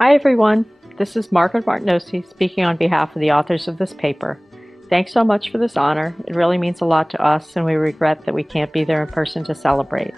Hi everyone, this is Margaret Martonosi speaking on behalf of the authors of this paper. Thanks so much for this honor. It really means a lot to us and we regret that we can't be there in person to celebrate.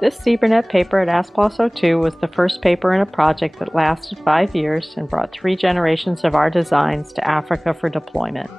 This ZebraNet paper at ASPLOS 02 was the first paper in a project that lasted five years and brought three generations of our designs to Africa for deployment.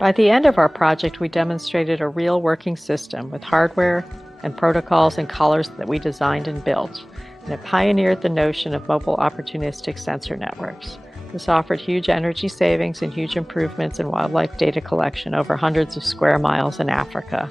By the end of our project, we demonstrated a real working system with hardware and protocols and colors that we designed and built, and it pioneered the notion of mobile opportunistic sensor networks. This offered huge energy savings and huge improvements in wildlife data collection over hundreds of square miles in Africa.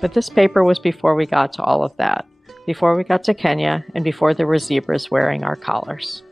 But this paper was before we got to all of that, before we got to Kenya, and before there were zebras wearing our collars.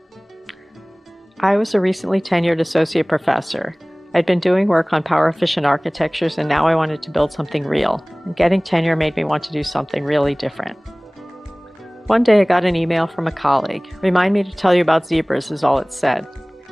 I was a recently tenured associate professor, I'd been doing work on power efficient architectures and now I wanted to build something real. And getting tenure made me want to do something really different. One day I got an email from a colleague. Remind me to tell you about zebras, is all it said.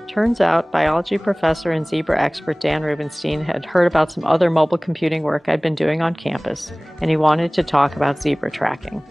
Turns out, biology professor and zebra expert Dan Rubenstein had heard about some other mobile computing work I'd been doing on campus, and he wanted to talk about zebra tracking.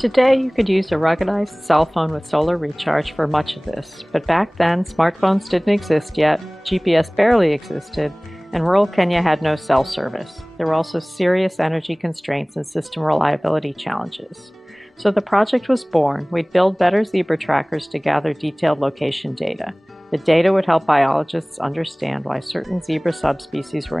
Today, you could use a ruggedized cell phone with solar recharge for much of this, but back then, smartphones didn't exist yet, GPS barely existed, and rural Kenya had no cell service. There were also serious energy constraints and system reliability challenges. So the project was born. We'd build better zebra trackers to gather detailed location data. The data would help biologists understand why certain zebra subspecies were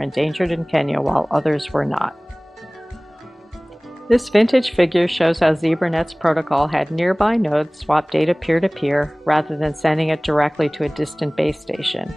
endangered in Kenya while others were not. This vintage figure shows how ZebraNet's protocol had nearby nodes swap data peer-to-peer -peer rather than sending it directly to a distant base station.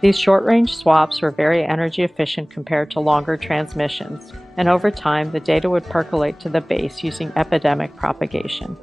These short-range swaps were very energy efficient compared to longer transmissions, and over time the data would percolate to the base using epidemic propagation.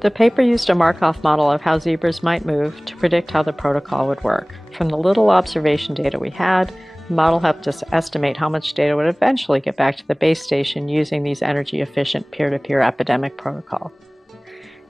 The paper used a Markov model of how zebras might move to predict how the protocol would work. From the little observation data we had, the model helped us estimate how much data would eventually get back to the base station using these energy efficient peer to peer epidemic protocol.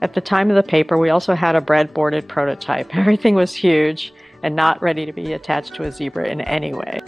At the time of the paper, we also had a breadboarded prototype. Everything was huge and not ready to be attached to a zebra in any way.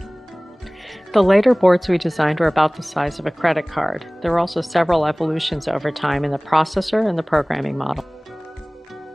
The later boards we designed were about the size of a credit card. There were also several evolutions over time in the processor and the programming model.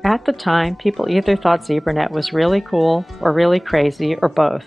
At the time, people either thought ZebraNet was really cool or really crazy or both.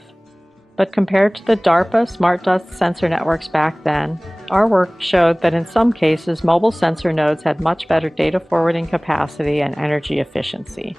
But compared to the DARPA Smart Dust sensor networks back then, our work showed that in some cases mobile sensor nodes had much better data forwarding capacity and energy efficiency.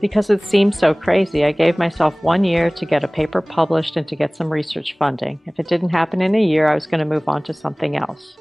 Because it seemed so crazy, I gave myself one year to get a paper published and to get some research funding. If it didn't happen in a year, I was going to move on to something else.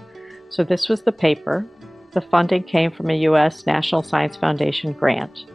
So this was the paper. The funding came from a U.S. National Science Foundation grant.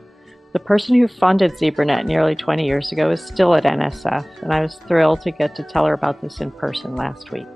The person who funded ZebraNet nearly 20 years ago is still at NSF, and I was thrilled to get to tell her about this in person last week.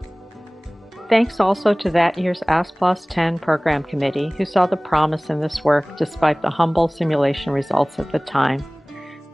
Thanks also to that year's ASPLOS 10 program committee, who saw the promise in this work despite the humble simulation results at the time.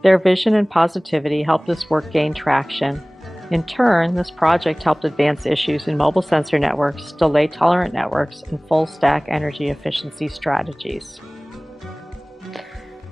Their vision and positivity helped this work gain traction. In turn, this project helped advance issues in mobile sensor networks, delay tolerant networks, and full stack energy efficiency strategies.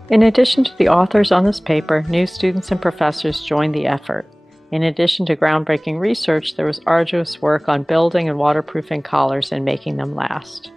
In addition to the authors on this paper, new students and professors joined the effort. In addition to groundbreaking research, there was arduous work on building and waterproofing collars and making them last.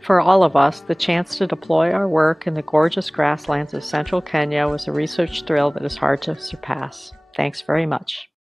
For all of us, the chance to deploy our work in the gorgeous grasslands of central Kenya was a research thrill that is hard to surpass. Thanks very much.